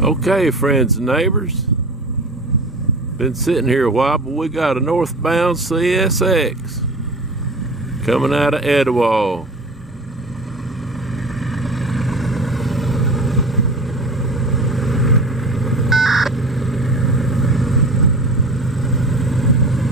Okay, friends and neighbors. Been sitting here a while, but we got a northbound CSX coming out of Etowah.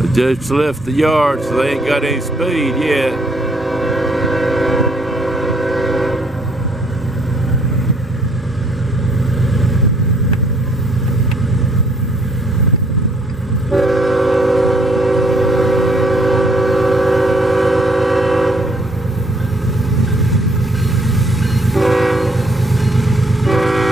They just left the yard, so they ain't got any speed yet.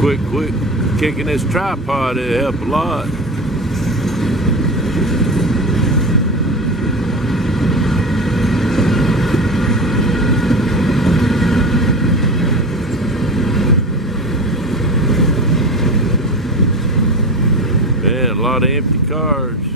Quick, quick, kicking this tripod, it help a lot. Man, a lot of empty cars.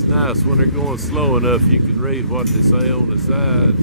It's nice when they're going slow enough you can read what they say on the side.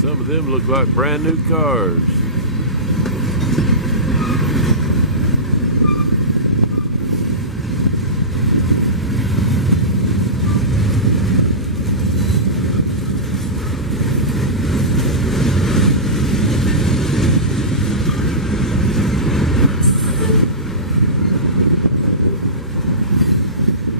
Some of them look like brand new cars.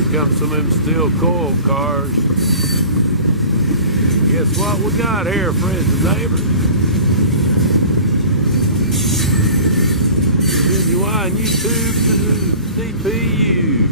Here comes some of them steel coil cars. Guess what we got here, friends and neighbors? Genuine YouTube DPU.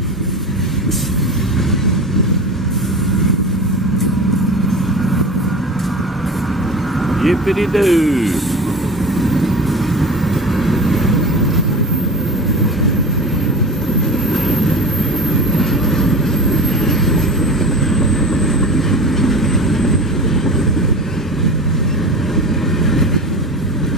Yippity doo.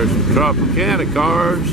There's some Tropicana cars.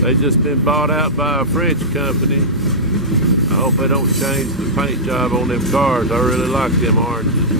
They just been bought out by a French company. I hope they don't change the paint job on them cars. I really like them oranges.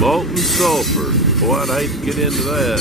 Molten sulfur. Boy, I'd hate to get into that.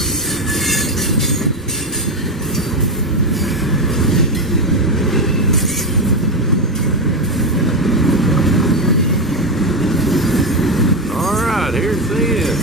All right, here's the end.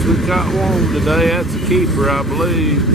So at least we got one today. That's a keeper, I believe.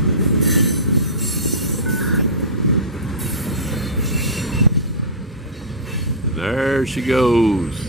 And there she goes.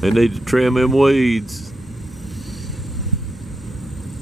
They need to trim them weeds.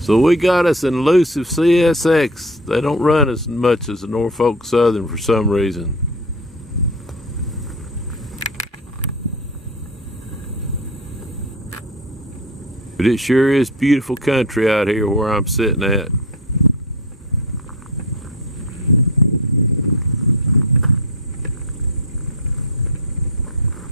So we got us an elusive CSX. They don't run as much as the Norfolk Southern for some reason. But it sure is beautiful country out here where I'm sitting at.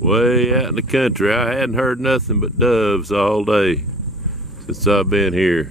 Way out in the country. I hadn't heard nothing but doves all day since I've been here.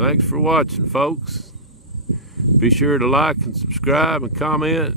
Thanks for watching, folks. Be sure to like and subscribe and comment.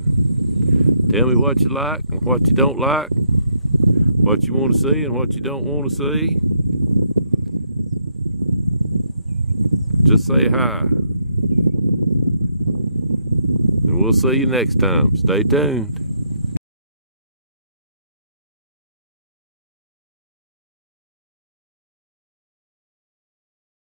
Tell me what you like and what you don't like, what you want to see and what you don't want to see. Just say hi. And we'll see you next time. Stay tuned.